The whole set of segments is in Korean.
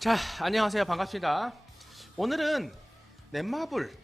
자, 안녕하세요. 반갑습니다. 오늘은 넷마블,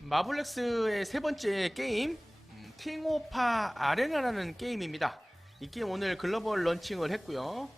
마블렉스의 세 번째 게임, 음, 킹 오파 아레나라는 게임입니다. 이 게임 오늘 글로벌 런칭을 했고요.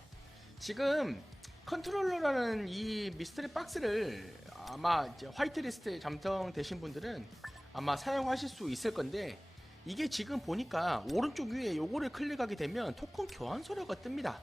지금 컨트롤러라는 이 미스터리 박스를 아마 화이트리스트에 잠정되신 분들은 아마 사용하실 수 있을 건데 이게 지금 보니까 오른쪽 위에 요거를 클릭하게 되면 토큰 교환서류가 뜹니다.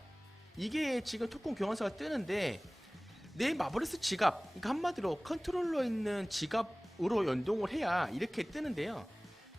이게 지금 토큰 교환서가 뜨는데 내 마블레스 지갑, 그러니까 한마디로 컨트롤러 있는 지갑으로 연동을 해야 이렇게 뜨는데요.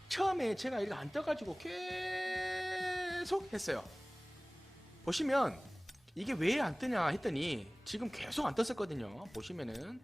처음에 제가 이거 안 떠가지고 계속 했어요. 보시면 이게 왜 안 뜨냐 했더니 지금 계속 안 떴었거든요. 보시면은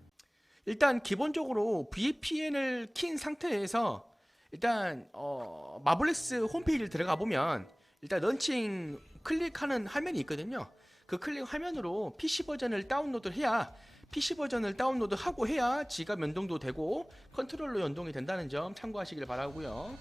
일단 기본적으로 VPN을 킨 상태에서 일단 어, 마블렉스 홈페이지를 들어가 보면 일단 런칭 클릭하는 화면이 있거든요. 그 클릭 화면으로 PC 버전을 다운로드를 해야 PC 버전을 다운로드 하고 해야 지갑 연동도 되고 컨트롤러 연동이 된다는 점 참고하시길 바라고요.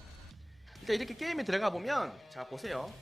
일단 이렇게 게임에 들어가 보면 자 보세요.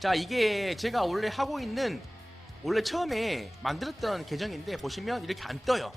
자 이게 제가 원래 하고 있는 원래 처음에 만들었던 계정인데 보시면 이렇게 안 떠요.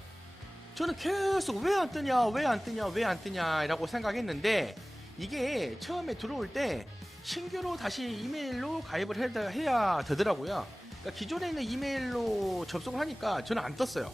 저는 계속 왜 안 뜨냐, 왜 안 뜨냐, 왜 안 뜨냐라고 생각했는데 이게 처음에 들어올 때 신규로 다시 이메일로 가입을 해야, 되더라고요. 그러니까 기존에 있는 이메일로 접속을 하니까 저는 안 떴어요.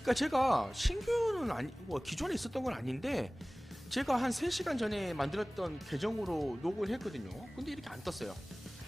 그러니까 제가 신규는 아니, 뭐 기존에 있었던 건 아닌데 제가 한 3시간 전에 만들었던 계정으로 로그를 했거든요. 근데 이렇게 안 떴어요.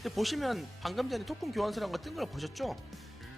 근데 보시면 방금 전에 토큰 교환서란 거 뜬 걸 보셨죠?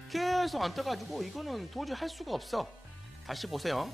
계속 안 떠가지고 이거는 도저히 할 수가 없어. 다시 보세요.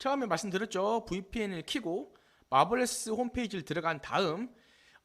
처음에 말씀드렸죠. VPN을 키고 마블레스 홈페이지를 들어간 다음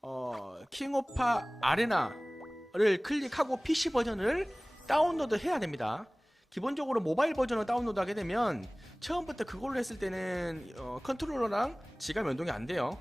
어, 킹오파 아레나를 클릭하고 PC 버전을 다운로드 해야 됩니다. 기본적으로 모바일 버전을 다운로드 하게 되면 처음부터 그걸로 했을 때는 어, 컨트롤러랑 지갑 연동이 안 돼요.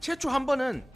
최초 한 번은 어,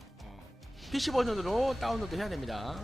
PC 버전으로 다운로드 해야 됩니다.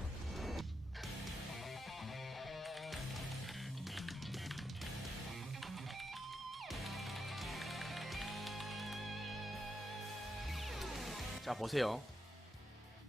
자 보세요.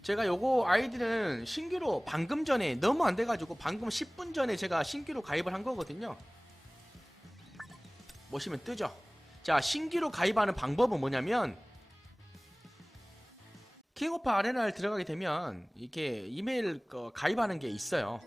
제가 요거 아이디는 신규로 방금 전에 너무 안 돼가지고 방금 10분 전에 제가 신규로 가입을 한 거거든요. 보시면 뜨죠. 자 신규로 가입하는 방법은 뭐냐면 킹오파 아레나를 들어가게 되면 이게 이메일 거 가입하는 게 있어요.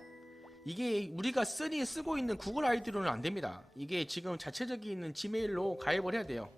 이게 우리가 쓰니 쓰고 있는 구글 아이디로는 안 됩니다. 이게 지금 자체적인 지메일로 가입을 해야 돼요.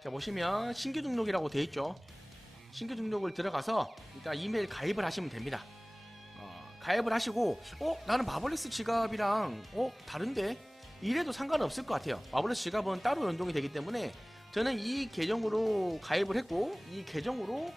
자 보시면 신규 등록이라고 돼 있죠. 신규 등록을 들어가서 일단 이메일 가입을 하시면 됩니다. 어, 가입을 하시고 어 나는 마블레스 지갑이랑 어 다른데 이래도 상관없을 것 같아요. 마블레스 지갑은 따로 연동이 되기 때문에 저는 이 계정으로 가입을 했고 이 계정으로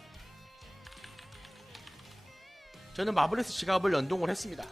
저는 마블레스 지갑을 연동을 했습니다.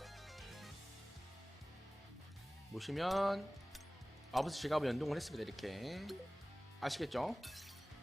보시면 마블레스 지갑을 연동을 했습니다. 이렇게 아시겠죠?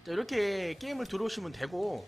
자, 이렇게 게임을 들어오시면 되고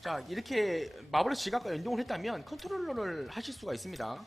자 이렇게 마블레스 지갑과 연동을 했다면 컨트롤러를 하실 수가 있습니다.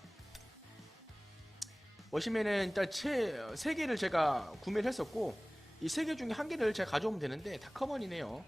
보시면은 일단 채, 세 개를 제가 구매를 했었고 이 세 개 중에 한 개를 제가 가져오면 되는데 다 커먼이네요.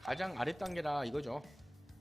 가장 아래 단계라 이거죠.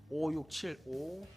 5, 6, 7, 5.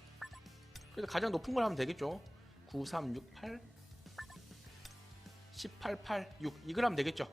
그래서 가장 높은 걸 하면 되겠죠. 9, 3, 6, 8. 18, 8, 6. 이걸 하면 되겠죠.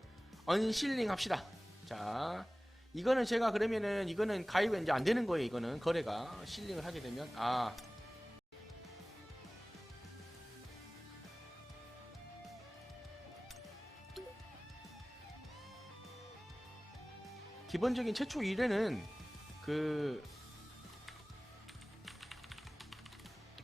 언실링 합시다. 자, 이거는 제가 그러면은 이거는 가입이 이제 안 되는 거예요. 이거는 거래가 실링을 하게 되면 아 기본적인 최초 1회는 그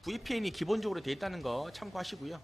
VPN이 기본적으로 돼 있다는 거 참고하시고요.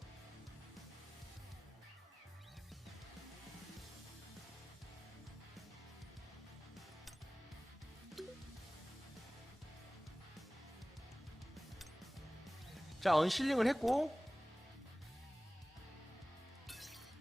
자, 언실링을 했고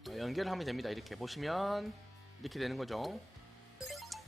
어, 연결을 하면 됩니다. 이렇게 보시면 이렇게 되는 거죠.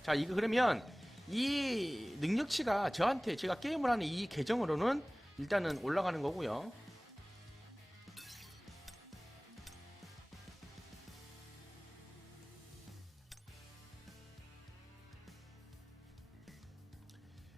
자, 이거 그러면 이 능력치가 저한테 제가 게임을 하는 이 계정으로는 일단은 올라가는 거고요.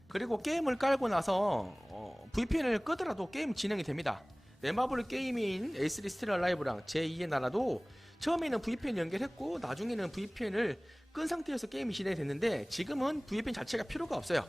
그리고 게임을 깔고 나서 어, VPN을 끄더라도 게임 진행이 됩니다. 네마블 게임인 A3 스틸 라이브랑 제2의 나라도 처음에는 VPN 연결했고 나중에는 VPN을 끈 상태에서 게임이 진행이 됐는데 지금은 VPN 자체가 필요가 없어요.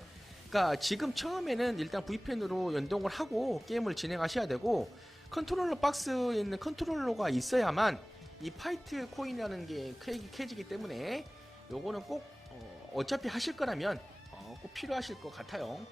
그러니까 지금 처음에는 일단 VPN으로 연동을 하고 게임을 진행하셔야 되고 컨트롤러 박스에 있는 컨트롤러가 있어야만 이 파이트 코인이라는 게 캐- 캐지기 때문에 요거는 꼭 어, 어차피 하실 거라면 어, 꼭 필요하실 것 같아요.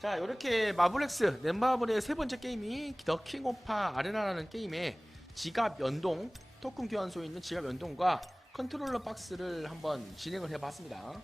자, 이렇게 마블렉스 넷마블의 세 번째 게임이 더 킹 오파 아레나라는 게임의 지갑 연동 토큰 교환소에 있는 지갑 연동과 컨트롤러 박스를 한번 진행을 해봤습니다.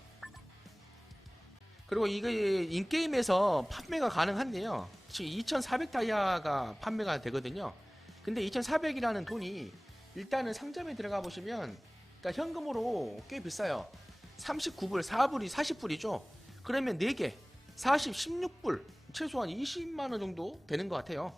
그리고 이게 인게임에서 판매가 가능한데요. 지금 2,400 다이아가 판매가 되거든요. 근데 2,400이라는 돈이 일단은 상점에 들어가 보시면 그러니까 현금으로 꽤 비싸요. 39불, 4불이 40불이죠. 그러면 4개, 40, 16불, 최소한 20만 원 정도 되는 것 같아요.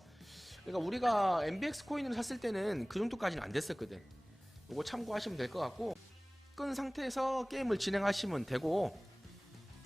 그러니까 우리가 MBX 코인을 샀을 때는 그 정도까지는 안 됐었거든. 이거 참고하시면 될 것 같고 끈 상태에서 게임을 진행하시면 되고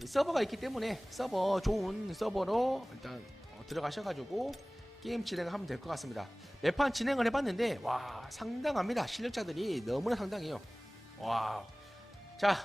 이 서버가 있기 때문에 서버 좋은 서버로 일단 어, 들어가셔가지고 게임 진행을 하면 될 것 같습니다. 매판 진행을 해봤는데 와 상당합니다. 실력자들이 너무나 상당해요. 와. 자,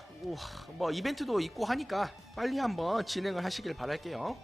뭐 이벤트도 있고 하니까 빨리 한번 진행을 하시길 바랄게요.